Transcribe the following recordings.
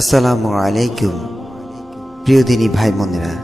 আসসালামু আলাইকুম, প্রিয় দিনী ভাই বোনেরা।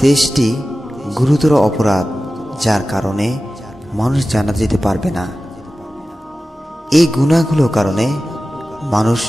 তেইশটি গুরুতর অপরাধ, যার কারণে মানুষ জানা যেতে পারবে না। এই গুণাগুলোর কারণে মানুষ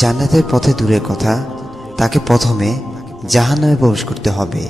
জান্নাতের পথে দূরের কথা তাকে প্রথমে জাহান্নামে প্রবেশ করতে হবে।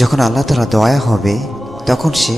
যখন আল্লাহ তালা দয়া হবে, তখন সে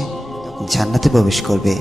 জান্নাতে প্রবেশ করবে।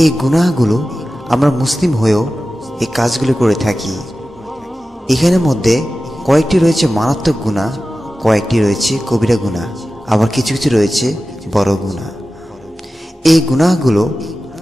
এই গুনাহগুলো আমরা মুসলিম হয়েও এই কাজগুলো করে থাকি। এখানের মধ্যে কয়েকটি রয়েছে মারাত্মক গুণা, কয়েকটি রয়েছে কবিরা গুণা, আবার কিছু কিছু রয়েছে বড় গুণা। এই গুণাগুলো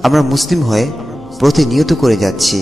আমরা মুসলিম হয়ে প্রতিনিয়ত করে যাচ্ছি।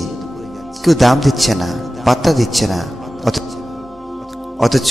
কেউ দাম দিচ্ছে না, পাত্তা দিচ্ছে না অথচ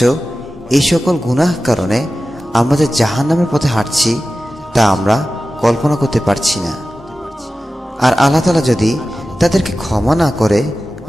এই সকল গুনাহ কারণে আমরা যে জাহান নামের পথে হাঁটছি, তা আমরা কল্পনা করতে পারছি না। আর আল্লাহ তালা যদি তাদেরকে ক্ষমা না করে,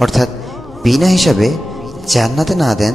অর্থাৎ বিনা হিসাবে জান্নাতে না দেন,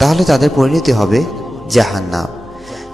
তাহলে তাদের পরিণতি হবে জাহান্নাম।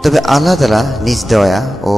তবে আল্লাহ তালা নিজ দয়া ও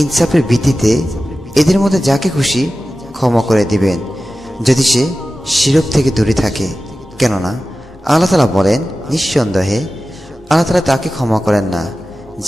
ইনসাফের ভিত্তিতে এদের মধ্যে যাকে খুশি ক্ষমা করে দিবেন, যদি সে শিরক থেকে দূরে থাকে। কেননা, আল্লাহ তালা বলেন, নিঃসন্দেহে আল্লাহ তালা তাকে ক্ষমা করেন না।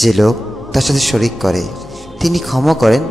যে লোক তার সাথে শরিক করে, তিনি ক্ষমা করেন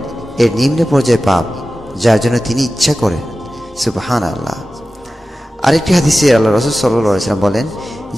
এর নিম্ন পর্যায়ে পাপ, যার জন্য তিনি ইচ্ছা করেন। সুবাহান আল্লাহ আরেকটি হাদিসে আল্লাহ রসুল সাল্লাম বলেন,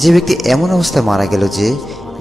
যে ব্যক্তি এমন অবস্থায় মারা গেল যে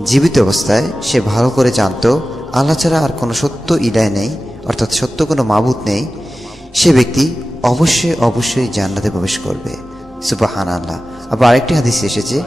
জীবিত অবস্থায় সে ভালো করে জানত, আল্লাহ ছাড়া আর কোনো সত্য ইলায় নেই, অর্থাৎ সত্য কোনো মাবুত নেই, সে ব্যক্তি অবশ্যই অবশ্যই জান্নাতে প্রবেশ করবে। সুবাহান আল্লাহ আবার আরেকটি হাদিসে এসেছে,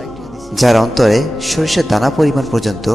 যার অন্তরে সরিষার দানা পরিমাণ পর্যন্ত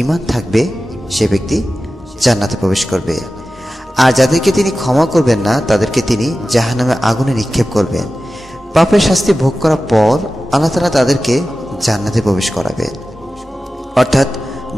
ইমান থাকবে, সে ব্যক্তি জান্নাতে প্রবেশ করবে। আর যাদেরকে তিনি ক্ষমা করবেন না, তাদেরকে তিনি জাহানামে আগুনে নিক্ষেপ করবেন। পাপের শাস্তি ভোগ করার পর আল্লাহ তাদেরকে জান্নাতে প্রবেশ করাবেন অর্থাৎ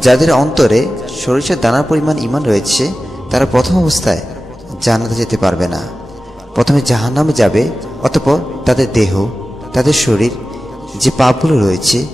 যাদের অন্তরে সরিষার দানার পরিমাণ ইমান রয়েছে, তারা প্রথম অবস্থায় জান্নাতে যেতে পারবে না। প্রথমে জাহান্নামে যাবে, অতপর তাদের দেহ, তাদের শরীর, যে পাপগুলো রয়েছে,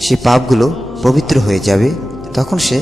সেই পাপগুলো পবিত্র হয়ে যাবে। তখন সে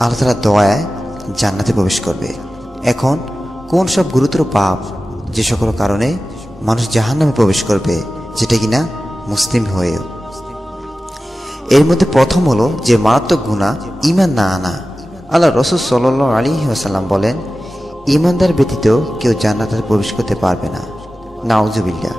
আল্লাহ দয়ায় জান্নাতে প্রবেশ করবে। এখন কোন সব গুরুতর পাপ যে সকল কারণে মানুষ জাহান নামে প্রবেশ করবে, যেটা কিনা মুসলিম হয়েও। এর মধ্যে প্রথম হলো যে মারাত্মক গুণা ইমান না আনা। আল্লাহ রসুল সাল আলী আসাল্লাম বলেন ইমানদার ব্যতীত কেউ জান্নাতে প্রবেশ করতে পারবে না। নাউজুবিল্লা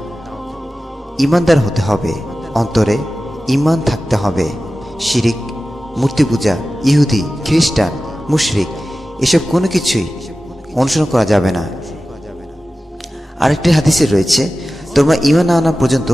ইমানদার হতে হবে, অন্তরে ইমান থাকতে হবে। শিরিক, মূর্তি পূজা, ইহুদি, খ্রিস্টান, মুশরিক, এসব কোনো কিছুই অনুসরণ করা যাবে না। আরেকটি হাদিসে রয়েছে, তোমরা ইমান আনা পর্যন্ত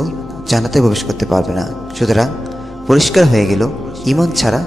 জান্নাতে প্রবেশ করতে পারবে না। সুতরাং পরিষ্কার হয়ে গেল ইমান ছাড়া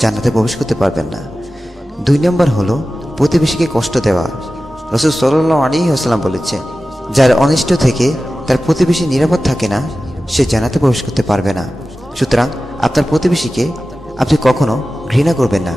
জান্নাতে প্রবেশ করতে পারবেন না। দুই নম্বর হলো, প্রতিবেশীকে কষ্ট দেওয়া। রসুল সাল্লাহ আলী আসসালাম বলেছে যার অনিষ্ট থেকে তার প্রতিবেশী নিরাপদ থাকে না, সে জানাতে প্রবেশ করতে পারবে না। সুতরাং আপনার প্রতিবেশীকে আপনি কখনো ঘৃণা করবেন না,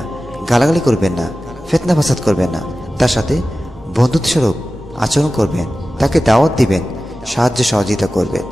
গালাগালি করবেন না, ফেতনা ফাসাদ করবেন না। তার সাথে বন্ধুত্বস্বরূপ আচরণ করবেন। তাকে দাওয়াত দিবেন, সাহায্য সহযোগিতা করবেন।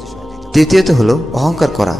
তৃতীয়ত হলো অহংকার করা।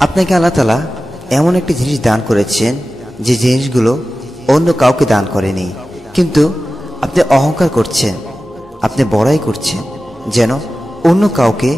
আপনাকে আল্লাহ তালা এমন একটি জিনিস দান করেছেন যে জিনিসগুলো অন্য কাউকে দান করেনি। কিন্তু আপনি অহংকার করছেন, আপনি বড়াই করছেন, যেন অন্য কাউকে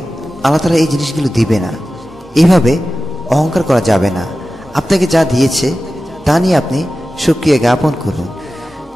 আল্লাহ তালা এই জিনিসগুলো দিবে না। এইভাবে অহংকার করা যাবে না। আপনাকে যা দিয়েছে, তা নিয়ে আপনি সুক্রিয়া জ্ঞাপন করুন।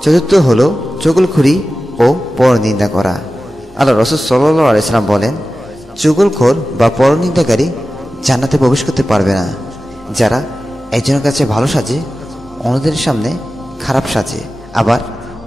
চতুর্থ হলো চগলখুরি ও পরনিন্দা করা। আল্লাহ রসদ সাল্লাহ আলাইসালাম বলেন চুগলখোর বা পরনিন্দাকারী জান্নাতে প্রবেশ করতে পারবে না। যারা একজনের কাছে ভালো সাজে, অন্যদের সামনে খারাপ সাজে, আবার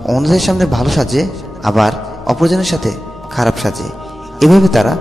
অন্যদের সামনে ভালো সাজে, আবার অপরজনের সাথে খারাপ সাজে। এভাবে তারা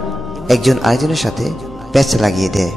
একজন আরেকজনের সাথে প্যাচ লাগিয়ে দেয়।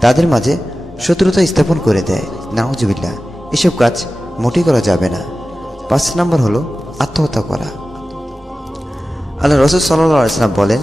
তাদের মাঝে শত্রুতা স্থাপন করে দেয়। নাহজুবিল্লা এসব কাজ মোটেই করা যাবে না। পাঁচ নম্বর হলো আত্মহত্যা করা। আল্লাহ রসুল সাল্লাম বলেন,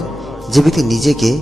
যে ব্যক্তি নিজেকে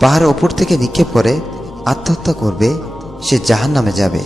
পাহাড়ের ওপর থেকে নিক্ষেপ করে আত্মহত্যা করবে, সে জাহান নামে যাবে।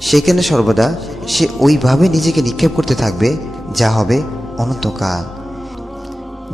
সেখানে সর্বদা সে ওইভাবে নিজেকে নিক্ষেপ করতে থাকবে, যা হবে অনন্তকাল।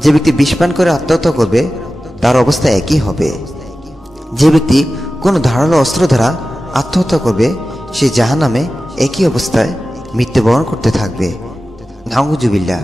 যে ব্যক্তি বিষপান করে আত্মহত্যা করবে, তার অবস্থা একই হবে। যে ব্যক্তি কোনো ধারালো অস্ত্র দ্বারা আত্মহত্যা করবে, সে জাহান নামে একই অবস্থায় মৃত্যুবরণ করতে থাকবে। নাঙ্গুজুবিল্লা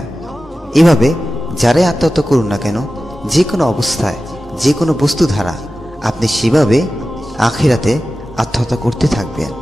এভাবে যারাই আত্মহত্যা করুন না কেন, যে কোনো অবস্থায়, যে কোনো বস্তু ধারা আপনি সেভাবে আখিরাতে আত্মহত্যা করতে থাকবেন।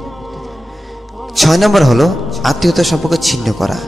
ছয় নম্বর হলো আত্মীয়তা সম্পর্ক ছিন্ন করা।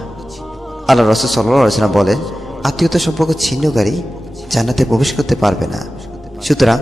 আল্লাহ রসুল সাল্লাম বলেন, আত্মীয়তা সম্পর্ক ছিন্নকারী জান্নাতে প্রবেশ করতে পারবে না। সুতরাং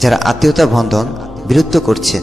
যারা আত্মীয়তা বন্ধন বিরুদ্ধ করছেন,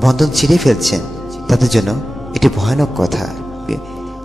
বন্ধন ছিঁড়ে ফেলছেন, তাদের জন্য এটি ভয়ানক কথা।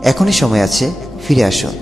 এখনই সময় আছে, ফিরে আসুন।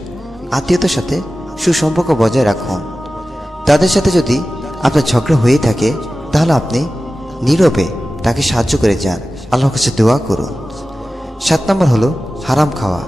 আত্মীয়তার সাথে সুসম্পর্ক বজায় রাখুন। তাদের সাথে যদি আপনার ঝগড়া হয়ে থাকে, তাহলে আপনি নীরবে তাকে সাহায্য করে যান। আল্লাহর কাছে দোয়া করুন। সাত নম্বর হলো হারাম খাওয়া।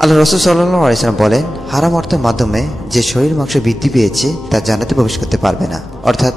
আল্লাহ রসুল আলিয়াল্লাম বলেন, হারাম অর্থের মাধ্যমে যে শরীর মাংস বৃদ্ধি পেয়েছে, তা জানাতে প্রবেশ করতে পারবে না। অর্থাৎ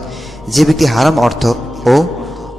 যে ব্যক্তি হারাম অর্থ ও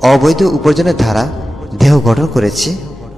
অবৈধ উপার্জনের ধারা দেহ গঠন করেছে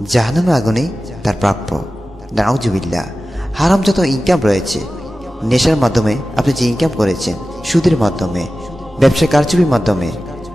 জাহানামে আগুনেই তার প্রাপ্য। নাউজুবিল্লা হারাম যত ইনকাম রয়েছে, নেশার মাধ্যমে আপনি যে ইনকাম করেছেন, সুদের মাধ্যমে, ব্যবসা কারচুপির মাধ্যমে,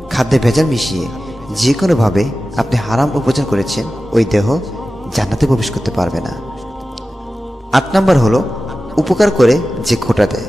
খাদ্যে ভেজাল মিশিয়ে, যে কোনোভাবে আপনি হারাম উপার্জন করেছেন, ওই দেহ জান্নাতে প্রবেশ করতে পারবে না। আট নম্বর হলো, উপকার করে যে খোটা দেয়।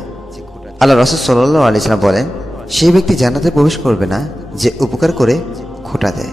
আল্লাহ রসদ সাল্লাহ আলিয়াল্লাম বলেন, সেই ব্যক্তি জান্নাতে প্রবেশ করবে না যে উপকার করে খোটা দেয়।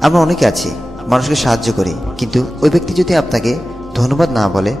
আমরা অনেকে আছি, মানুষকে সাহায্য করি, কিন্তু ওই ব্যক্তি যদি আপনাকে ধন্যবাদ না বলে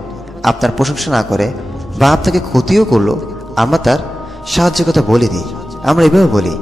আপনার প্রশংসা না করে বা আপনাকে ক্ষতিও করল, আমরা তার সাহায্যের কথা বলে দিই। আমরা এভাবে বলি,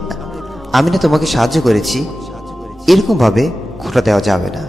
আমি না তোমাকে সাহায্য করেছি এরকমভাবে খোটা দেওয়া যাবে না।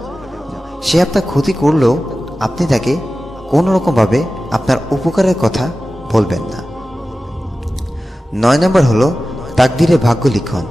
সে আপনার ক্ষতি করলেও আপনি তাকে কোনো রকমভাবে আপনার উপকারের কথা বলবেন না। নয় নম্বর হলো তাকদিরে ভাগ্য লিখন।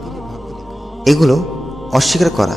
এগুলো অস্বীকার করা।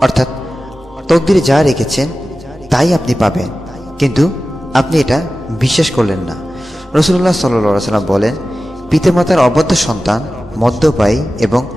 অর্থাৎ তকদিরে যা রেখেছেন, তাই আপনি পাবেন। কিন্তু আপনি এটা বিশ্বাস করলেন না। রসুল্লাহ সাল্লা সাল্লাম বলেন, পিতামাতার অবদ্ধ সন্তান মদ্যপায়ী এবং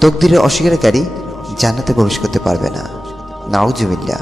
তকদিরের অস্বীকারী জান্নাতে প্রবেশ করতে পারবে না। নাউজুবিল্লা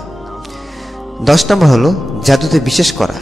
দশ নম্বর হলো জাদুতে বিশ্বাস করা।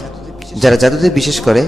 যারা জাদুতে বিশ্বাস করে,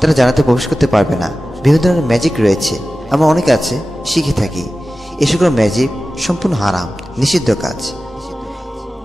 তারা জানাতে প্রবেশ করতে পারবে না। বিভিন্ন ধরনের ম্যাজিক রয়েছে। আমরা অনেকে আছে, শিখে থাকি। এ সকল ম্যাজিক সম্পূর্ণ হারাম, নিষিদ্ধ কাজ।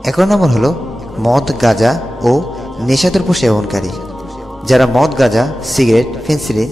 এগারো নম্বর হলো মদ, গাঁজা ও নেশাদ্রব্য সেবনকারী যারা মদ, গাঁজা, সিগারেট, ফেন্সিলিন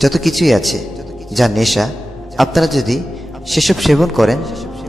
যত কিছুই আছে, যা নেশা, আপনারা যদি সেসব সেবন করেন,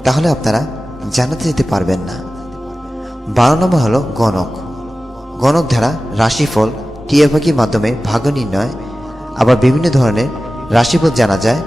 তাহলে আপনারা জানাতে যেতে পারবেন না। বারো নম্বর হলো গণক। গণক ধারা রাশিফল টিয়া পাখির মাধ্যমে ভাগ্য নির্ণয়, আবার বিভিন্ন ধরনের রাশিফল জানা যায়,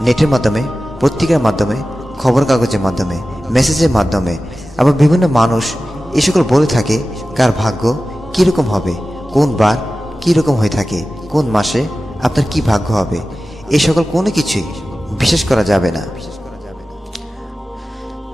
নেটের মাধ্যমে, পত্রিকার মাধ্যমে খবর কাগজের মাধ্যমে, মেসেজের মাধ্যমে, আবার বিভিন্ন মানুষ এ সকল বলে থাকে কার ভাগ্য কীরকম হবে? কোন বার কীরকম হয়ে থাকে? কোন মাসে আপনার কি ভাগ্য হবে? এ সকল কোনো কিছুই বিশ্বাস করা যাবে না।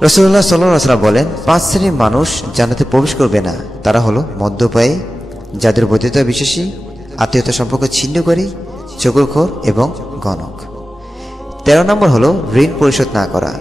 রসুল্লাহ সাল্লাম বলেন, পাঁচ শ্রেণির মানুষ জানাতে প্রবেশ করবে না। তারা হলো মদ্যপায়ী যাদের বৈধতা বিশ্বাসী আত্মীয়তা সম্পর্ক ছিন্নকারী, চকুরখোর এবং গণক। তেরো নম্বর হলো ঋণ পরিশোধ না করা।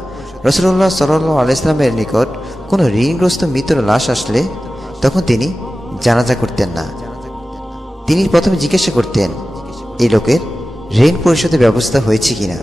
রসুল্লাহ সাল্লাহ আলাইসলামের নিকট কোনো ঋণগ্রস্ত মৃত্যুর লাশ আসলে তখন তিনি জানাজা করতেন না। তিনি প্রথমে জিজ্ঞাসা করতেন, এই লোকের ঋণ পরিশোধের ব্যবস্থা হয়েছে কিনা?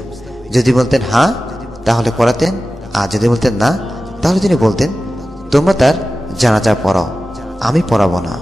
যদি বলতেন হ্যাঁ তাহলে করাতেন আর যদি বলতেন, না, তাহলে তিনি বলতেন, তোমরা তার জানাজা পড়াও, আমি পড়াবো না।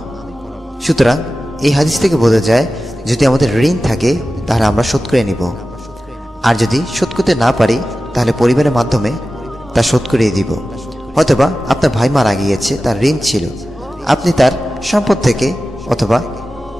সুতরাং এই হাদিস থেকে বোঝা যায়, যদি আমাদের ঋণ থাকে, তাহলে আমরা শোধ করে নিব। আর যদি শোধ করতে না পারি, তাহলে পরিবারের মাধ্যমে তা শোধ করিয়ে দিব। অথবা আপনার ভাই মারা গিয়েছে, তার ঋণ ছিল। আপনি তার সম্পদ থেকে অথবা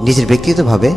নিজের ব্যক্তিগতভাবে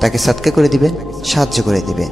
তাকে সৎকার করে দিবেন, সাহায্য করে দিবেন।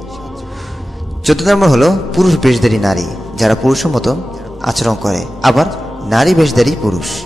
চোদ্দ নম্বর হলো পুরুষ বেশদারি নারী, যারা পুরুষের মতো আচরণ করে। আবার নারী বেশদারি পুরুষ।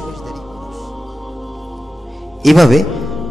এভাবে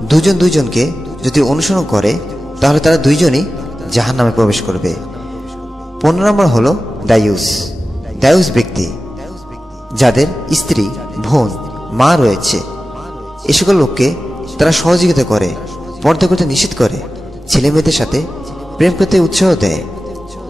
দুজন দুইজনকে যদি অনুসরণ করে, তাহলে তারা দুইজনই জাহান নামে প্রবেশ করবে। পনেরো নম্বর হলো দায়ুস। দায়ুস ব্যক্তি, যাদের স্ত্রী, বোন, মা রয়েছে। এ সকল লোককে তারা সহযোগিতা করে, পর্দা করতে নিষেধ করে ছেলে মেয়েদের সাথে প্রেম করতে উৎসাহ দেয়।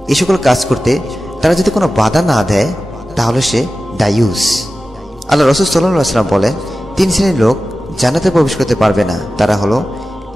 এ সকল কাজ করতে তারা যদি কোনো বাধা না দেয়, তাহলে সে দায়ুস। আল্লাহ রসুল সাল্লাম বলেন, তিন শ্রেণির লোক জানাতে প্রবেশ করতে পারবে না। তারা হলো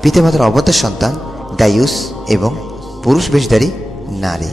পিতামাতার অবতার সন্তান, দায়ুস এবং পুরুষ বেশদারি নারী।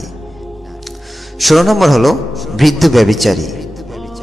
ষোলো নম্বর হলো বৃদ্ধ ব্যবিচারী।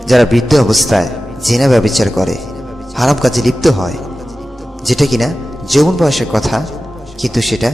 যারা বৃদ্ধ অবস্থায় জেনা ব্যবচার করে। হারাম কাজে লিপ্ত হয়। যেটা কিনা যৌবন বয়সের কথা, কিন্তু সেটা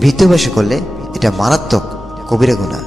বৃদ্ধ বয়সে করলে এটা মারাত্মক কবিরা গুণা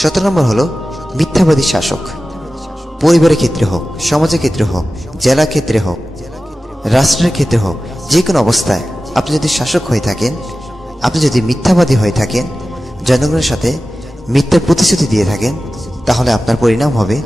সতেরো নম্বর হলো মিথ্যাবাদী শাসক। পরিবারের ক্ষেত্রে হোক, সমাজের ক্ষেত্রে হোক জেলা ক্ষেত্রে হোক, রাষ্ট্রের ক্ষেত্রে হোক, যে কোনো অবস্থায় আপনি যদি শাসক হয়ে থাকেন, আপনি যদি মিথ্যাবাদী হয়ে থাকেন, জনগণের সাথে মিথ্যা প্রতিশ্রুতি দিয়ে থাকেন, তাহলে আপনার পরিণাম হবে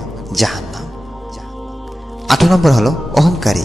জাহান্নাম। আঠারো নম্বর হলো অহংকারী।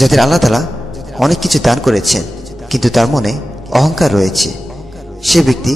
যাদের আল্লাহ তালা অনেক কিছু দান করেছেন, কিন্তু তার মনে অহংকার রয়েছে। সে ব্যক্তি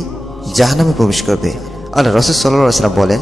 জাহানামে প্রবেশ করবে। আল্লাহ রসদ সাল্লাহ সাল্লাম বলেন,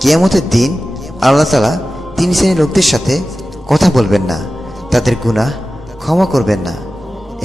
কিয়ামতের দিন আল্লাহ তালা তিন শ্রেণির লোকদের সাথে কথা বলবেন না, তাদের গুনাহ ক্ষমা করবেন না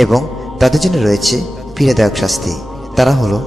এবং তাদের জন্য রয়েছে পীড়াদায়ক শাস্তি। তারা হলো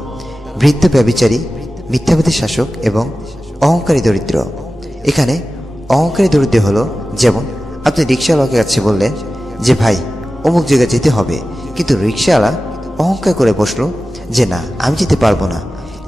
বৃদ্ধ ব্যবিচারী মিথ্যাবাদী শাসক এবং অহংকারী দরিদ্র। এখানে অহংকারী দরিদ্র হলো যেমন আপনি রিক্সাওয়ালাকে কাছে বললেন যে ভাই, অমুক জায়গায় যেতে হবে। কিন্তু রিক্সাওয়ালা অহংকার করে বসল যে, না, আমি যেতে পারব না।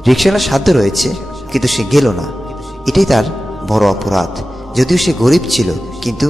রিক্সাওয়ালার সাধ্য রয়েছে, কিন্তু সে গেল না। এটাই তার বড় অপরাধ। যদিও সে গরিব ছিল, কিন্তু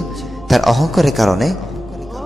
তার অহংকারের কারণে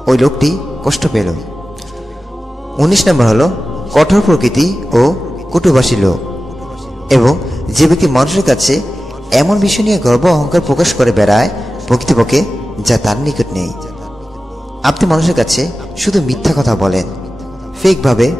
ওই লোকটি কষ্ট পেল। উনিশ নম্বর হলো, কঠোর প্রকৃতি ও কটুবাসী লোক এবং যে ব্যক্তি মানুষের কাছে এমন বিষয় নিয়ে গর্ব অহংকার প্রকাশ করে বেড়ায়, প্রকৃতপক্ষে যা তার নিকট নেই। আপনি মানুষের কাছে শুধু মিথ্যা কথা বলেন। ফেকভাবে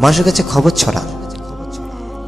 মানুষের কাছে খবর ছড়ান।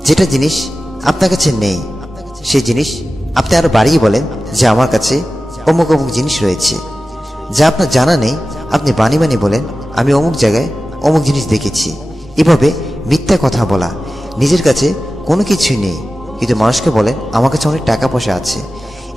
যেটা জিনিস আপনার কাছে নেই, সেই জিনিস আপনি আরও বাড়িয়ে বলেন যে আমার কাছে অমুক অমুক জিনিস রয়েছে। যা আপনার জানা নেই, আপনি বানি বানি বলেন, আমি অমুক জায়গায় অমুক জিনিস দেখেছি। এভাবে মিথ্যা কথা বলা নিজের কাছে কোনো কিছুই নেই। কিন্তু মানুষকে বলেন, আমার কাছে অনেক টাকা পয়সা আছে।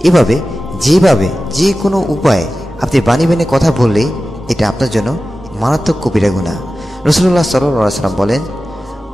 এভাবে, যেভাবে যে কোনো উপায়ে আপনি বাণী বেনে কথা বললেই এটা আপনার জন্য মারাত্মক কবিরা গুণা রসুল্লাহ সাল্লাম বলেন,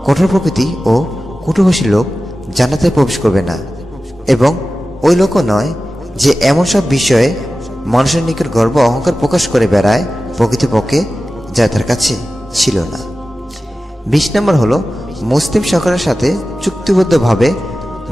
কঠোর প্রকৃতি ও কুটুভাষী লোক জান্নাতে প্রবেশ করবে না। এবং ওই লোকও নয় যে এমন সব বিষয়ে মানুষের নিকট গর্ব অহংকার প্রকাশ করে বেড়ায় প্রকৃতপক্ষে যা তার কাছে ছিল না। বিশ নম্বর হলো, মুসলিম সরকারের সাথে চুক্তিবদ্ধভাবে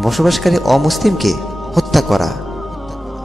বসবাসকারী অমুসলিমকে হত্যা করা।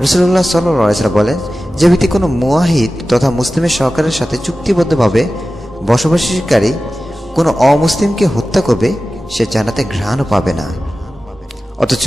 রসুল্লাহ সাল্লাম বলেন, যে ব্যক্তি কোনো মুয়াহিদ তথা মুসলিমের সরকারের সাথে চুক্তিবদ্ধভাবে বসবাসকারী কোনো অমুসলিমকে হত্যা করবে, সে জানাতে ঘ্রাণও পাবে না। অথচ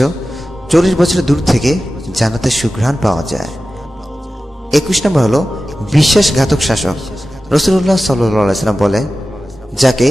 চল্লিশ বছরের দূর থেকে জানাতে সুঘ্রাণ পাওয়া যায়। একুশ নম্বর হলো বিশ্বাসঘাতক শাসক। রসুল্লাহ সাল্লাম বলেন, যাকে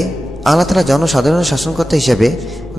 আল্লাহ তালা জনসাধারণের শাসনকর্তা হিসেবে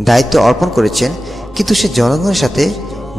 দায়িত্ব অর্পণ করেছেন, কিন্তু সে জনগণের সাথে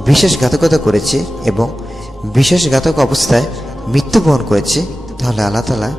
বিশ্বাসঘাতকতা করেছে এবং বিশ্বাসঘাতক অবস্থায় মৃত্যুবরণ করেছে, তাহলে আল্লাহ তালা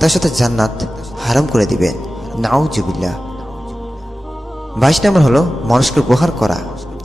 তার সাথে জান্নাত হারাম করে দিবেন। নাউজুবিল্লাহ। বাইশ নম্বর হলো মানুষকে প্রহার করা।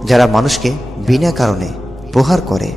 যারা মানুষকে বিনা কারণে প্রহার করে,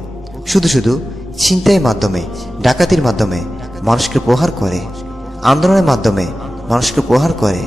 শুধু শুধু ছিনতাইয়ের মাধ্যমে, ডাকাতির মাধ্যমে মানুষকে প্রহার করে, আন্দোলনের মাধ্যমে মানুষকে প্রহার করে,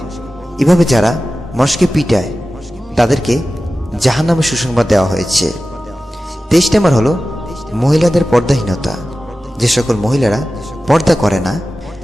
এভাবে যারা মানুষকে পিটায়, তাদেরকে জাহান নামে সুসংবাদ দেওয়া হয়েছে। তেইশ নম্বর হলো মহিলাদের পর্দাহীনতা। যে সকল মহিলারা পর্দা করে না,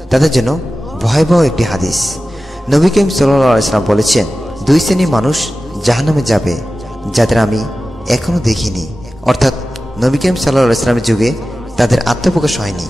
তাদের জন্য ভয়াবহ একটি হাদিস। নবী করিম সাল্লাম বলেছেন, দুই শ্রেণির মানুষ জাহানামে যাবে, যাদের আমি এখনও দেখিনি। অর্থাৎ নবী করিম সাল্লাহ ইসলামের যুগে তাদের আত্মপ্রকাশ হয়নি।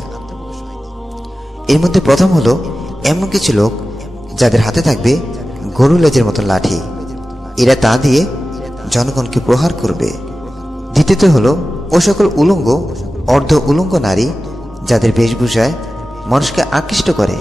এর মধ্যে প্রথম হলো এমন কিছু লোক যাদের হাতে থাকবে গরু লেজের মতো লাঠি। এরা তা দিয়ে জনগণকে প্রহার করবে। দ্বিতীয়ত হলো, ও সকল উলঙ্গ, অর্ধ উলঙ্গ নারী, যাদের বেশভূষায় মানুষকে আকৃষ্ট করে,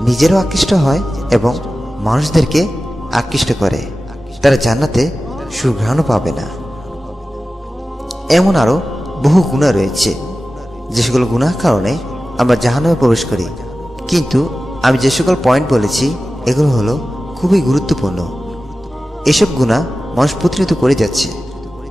নিজেরও আকৃষ্ট হয় এবং মানুষদেরকে আকৃষ্ট করে। তারা জান্নাতে সুঘ্রাণও পাবে না। এমন আরও বহু গুণা রয়েছে। যে সকল গুণার কারণে আমরা জাহান্নামে প্রবেশ করি। কিন্তু আমি যে সকল পয়েন্ট বলেছি, এগুলো হলো খুবই গুরুত্বপূর্ণ। এসব গুণা মানুষ প্রতিনিয়ত করে যাচ্ছে।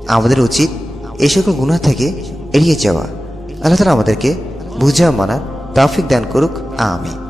আমাদের উচিত এই সকল গুণা থেকে এড়িয়ে যাওয়া। আল্লাহ তালা আমাদেরকে বুঝা, মানার তাফিক দান করুক। আমি